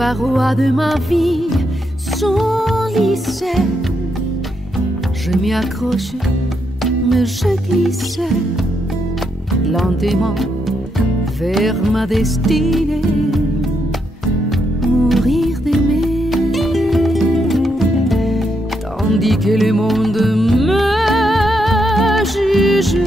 parois de ma vie sont lissées. Je m'y accroche, mais je glisse lentement vers ma destinée. Mourir d'aimer, tandis que le monde me juge.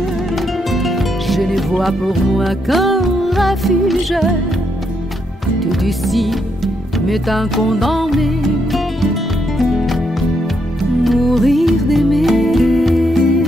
Je ne vois pour moi qu'un refuge. Tout ici m'étant condamné. Mourir d'aimer,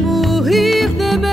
mourir d'aimer,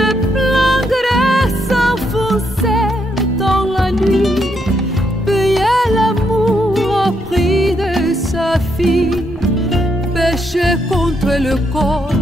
de plein gré s'enfoncer dans la nuit, payer l'amour au prix de sa fille, pécher contre le corps,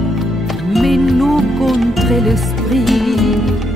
mais nous contre l'esprit.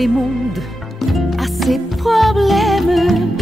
Les mondes à ses problèmes,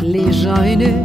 les gens haineux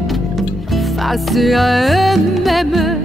face à eux-mêmes,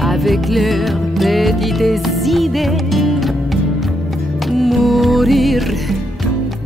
avec leurs petites idées, mourir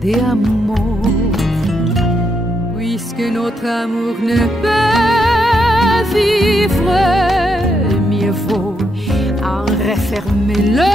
d'amour, puisque notre amour ne peut vivre, mieux vaut en refermer le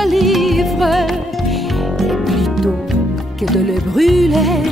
que de le brûler,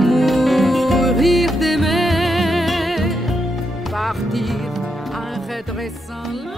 mourir d'aimer, partir en redressant le